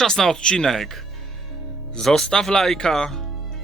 czas na odcinek. Zostaw lajka,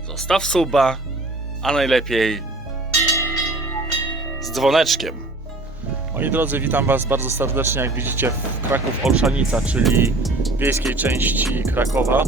zostaw suba, a najlepiej z dzwoneczkiem. Moi drodzy, witam Was bardzo serdecznie, jak widzicie, w Kraków Olszanica, czyli wiejskiej części Krakowa.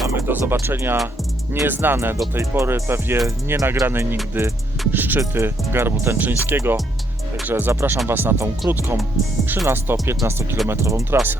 Mamy do zobaczenia nieznane do tej pory, pewnie nie nagrane nigdy szczyty Garbu Tęczyńskiego. Także zapraszam Was na tą krótką, 13-15 kilometrową trasę.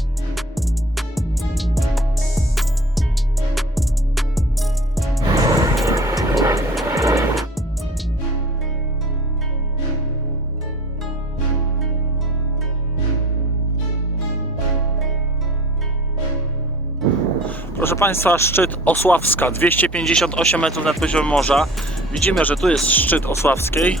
Proszę Państwa, szczyt Osławska, 258 metrów nad poziomem morza. Widzimy, że tu jest szczyt Osławskiej,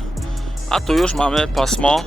a tu już mamy pasmo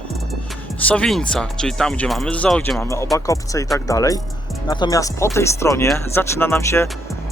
Sowińca, czyli tam, gdzie mamy zoo, gdzie mamy oba kopce i tak dalej. Natomiast po tej stronie zaczyna nam się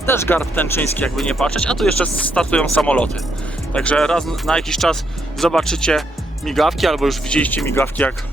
też garb tęczyński, jakby nie patrzeć, a tu jeszcze startują samoloty. Także raz na jakiś czas zobaczycie migawki, albo już widzieliście migawki, jak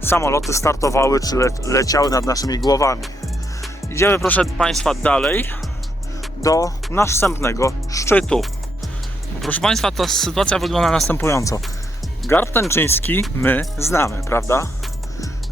samoloty startowały czy le leciały nad naszymi głowami. Idziemy, proszę Państwa, dalej do następnego szczytu. Proszę Państwa, ta sytuacja wygląda następująco. Garb Tęczyński my znamy, prawda?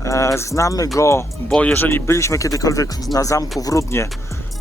E, znamy go, bo jeżeli byliśmy kiedykolwiek na zamku w Rudnie,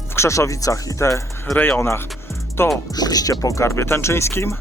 w Krzeszowicach i te rejonach, to szliście po Garbie Tęczyńskim.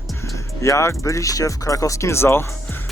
Jak byliście w krakowskim zoo,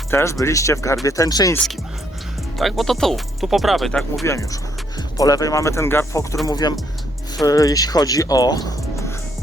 też byliście w Garbie Tęczyńskim. Tak, bo to tu, tu po prawej, tak mówiłem już. Po lewej mamy ten garb, o którym mówiłem, jeśli chodzi o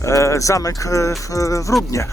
e, zamek e, w, Rudnie.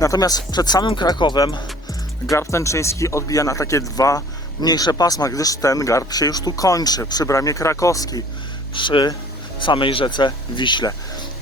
Natomiast przed samym Krakowem garb tęczyński odbija na takie dwa mniejsze pasma, gdyż ten garb się już tu kończy przy bramie krakowskiej, przy samej rzece Wiśle.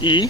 I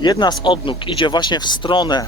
jedna z odnóg idzie właśnie w stronę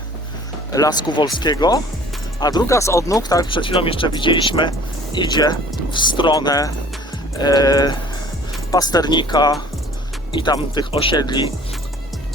Lasku Wolskiego, a druga z odnóg, tak przed chwilą jeszcze widzieliśmy, idzie w stronę e, Pasternika i tam tych osiedli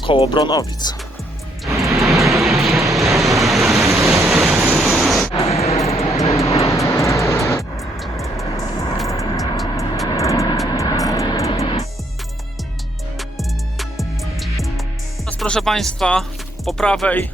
koło Bronowic. Teraz proszę Państwa, po prawej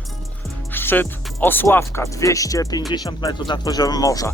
szczyt Osławka, 250 metrów nad poziomem morza.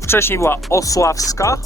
Wcześniej była Osławska,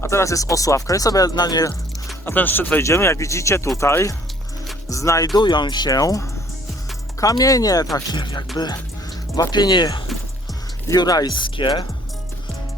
a teraz jest Osławka. I sobie na, nie, na ten szczyt wejdziemy. Jak widzicie tutaj znajdują się kamienie takie jakby wapienie jurajskie,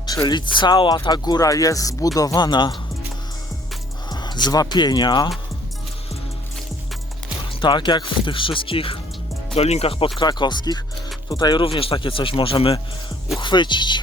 czyli cała ta góra jest zbudowana z wapienia. Tak jak w tych wszystkich dolinkach podkrakowskich. Tutaj również takie coś możemy uchwycić.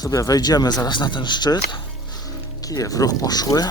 Sobie wejdziemy zaraz na ten szczyt. Kije w ruch poszły.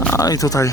A i tutaj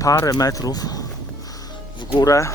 parę metrów w górę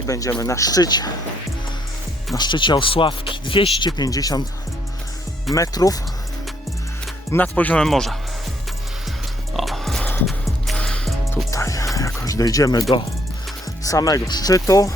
i będziemy na szczycie. Na szczycie Osławki 250 metrów nad poziomem morza. O. Tutaj jakoś dojdziemy do samego szczytu.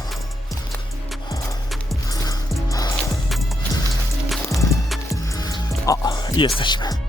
O, jesteśmy.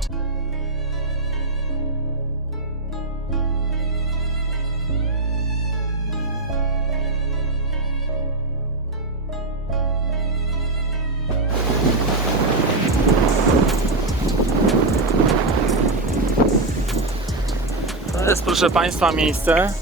Jest, proszę Państwa, miejsce,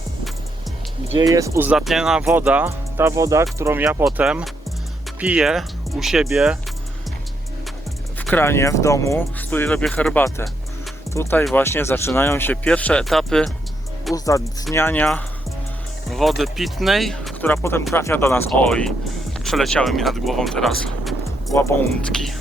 gdzie jest uzdatniana woda. Ta woda, którą ja potem piję u siebie w kranie w domu, z której robię herbatę. Tutaj właśnie zaczynają się pierwsze etapy uzdatniania wody pitnej, która potem trafia do nas. Oj, przeleciały mi nad głową teraz łabądki.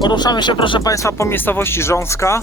Poruszamy się, proszę Państwa, po miejscowości Rząska.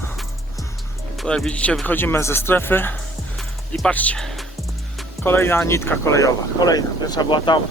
Tu jak widzicie, wychodzimy ze strefy i patrzcie, kolejna nitka kolejowa. Kolejna, pierwsza była tam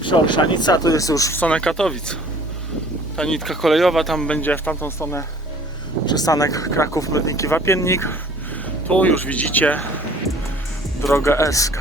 przy Olszanicy, a tu jest już w stronę Katowic. Ta nitka kolejowa tam będzie w tamtą stronę przystanek Kraków Mydniki Wapiennik. Tu już widzicie drogę SK.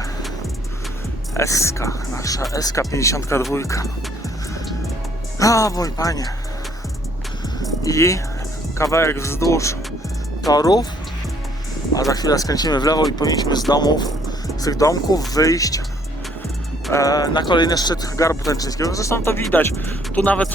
SK, nasza SK 52. A mój panie. I kawałek wzdłuż torów, a za chwilę skręcimy w lewo i powinniśmy z domów, z tych domków wyjść e, na kolejny szczyt Garbu Tęczyńskiego. Zresztą to widać. Tu nawet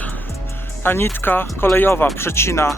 ta nitka kolejowa przecina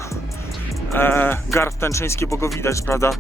e, Garb Tęczyński, bo go widać, prawda,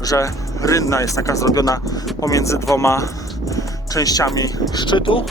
że rynna jest taka zrobiona pomiędzy dwoma częściami szczytu.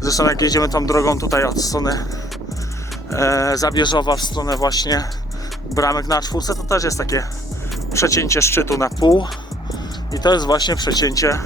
Zresztą jak jedziemy tą drogą tutaj od strony e, Zabierzowa w stronę właśnie bramek na czwórce, to też jest takie przecięcie szczytu na pół i to jest właśnie przecięcie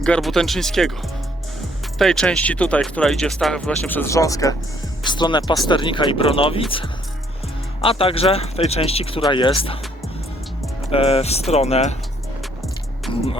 Garbu Tęczyńskiego. Tej części tutaj, która idzie właśnie przez Rząskę w stronę Pasternika i Bronowic, a także tej części, która jest e, w stronę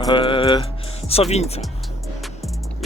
e, Sowińca.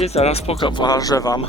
I teraz pokażę Wam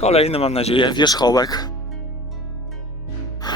kolejny, mam nadzieję, wierzchołek.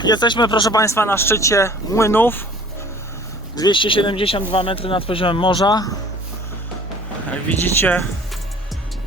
Jesteśmy, proszę Państwa, na szczycie młynów. 272 metry nad poziomem morza. Jak widzicie,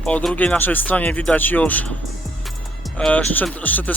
po drugiej naszej stronie widać już e, szczyt, szczyty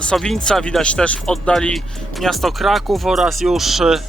Sowińca, widać też w oddali miasto Kraków oraz już e,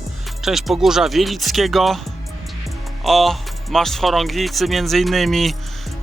część Pogórza Wielickiego. O, masz w Chorąglicy między innymi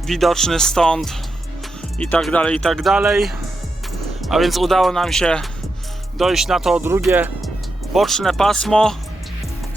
widoczny stąd i tak dalej, i tak dalej. A więc udało nam się dojść na to drugie boczne pasmo.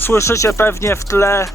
Słyszycie pewnie w tle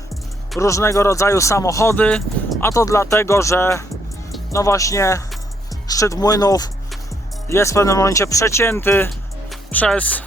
różnego rodzaju samochody, a to dlatego, że no właśnie szczyt młynów jest w pewnym momencie przecięty przez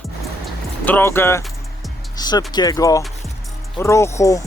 drogę szybkiego ruchu,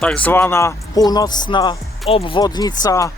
tak zwana północna obwodnica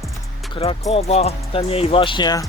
Krakowa, ten jej właśnie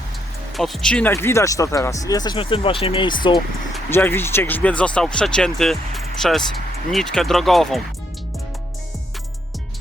odcinek, widać to teraz. Jesteśmy w tym właśnie miejscu, gdzie jak widzicie grzbiet został przecięty przez nitkę drogową.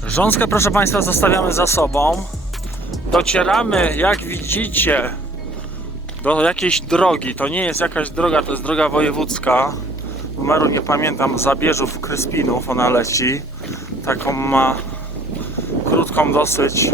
Rząskę, proszę Państwa, zostawiamy za sobą. Docieramy, jak widzicie, do jakiejś drogi. To nie jest jakaś droga, to jest droga wojewódzka. Numeru nie pamiętam, Zabierzów Kryspinów ona leci. Taką ma krótką dosyć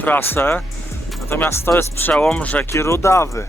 trasę. Natomiast to jest przełom rzeki Rudawy.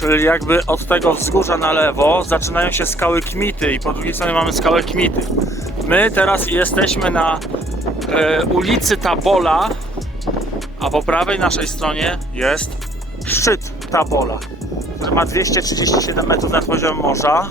Czyli jakby od tego wzgórza na lewo zaczynają się skały Kmity i po drugiej stronie mamy skałę Kmity. My teraz jesteśmy na e, ulicy Tabola, a po prawej naszej stronie jest szczyt Tabola, który ma 237 metrów nad poziomem morza,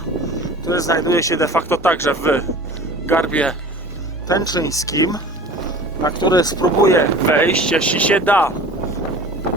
który znajduje się de facto także w garbie tęczyńskim, na który spróbuję wejść, jeśli się da.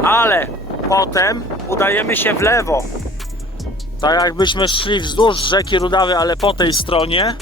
Ale potem udajemy się w lewo. Tak jakbyśmy szli wzdłuż rzeki Rudawy, ale po tej stronie,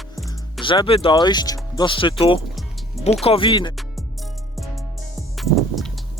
żeby dojść do szczytu Bukowiny.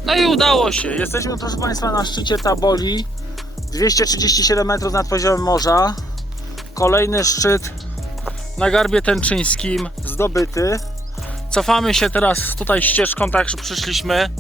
No i udało się. Jesteśmy, proszę Państwa, na szczycie Taboli. 237 metrów nad poziomem morza. Kolejny szczyt na Garbie Tęczyńskim zdobyty. Cofamy się teraz tutaj ścieżką, tak jak przyszliśmy.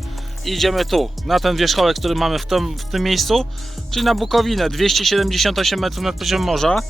I idziemy tu, na ten wierzchołek, który mamy w tym, w tym miejscu, czyli na Bukowinę, 278 metrów nad poziomem morza,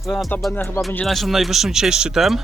która notabene chyba będzie naszym najwyższym dzisiaj szczytem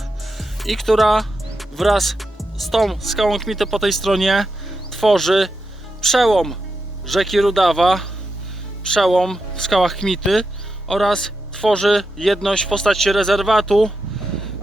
i która wraz z tą skałą Kmity po tej stronie tworzy przełom rzeki Rudawa, przełom w skałach Kmity oraz tworzy jedność w postaci rezerwatu.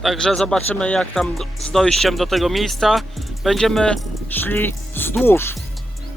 Także zobaczymy jak tam z dojściem do tego miejsca. Będziemy szli wzdłuż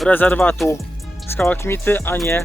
rezerwatu Skała Kmity, a nie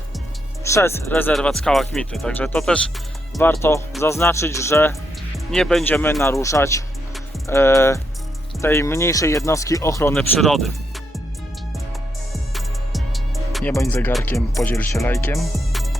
przez rezerwat Skała Kmity. Także to też warto zaznaczyć, że nie będziemy naruszać e, tej mniejszej jednostki ochrony przyrody. Nie bądź zegarkiem, podziel się lajkiem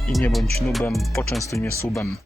i nie bądź nubem, poczęstuj mnie subem.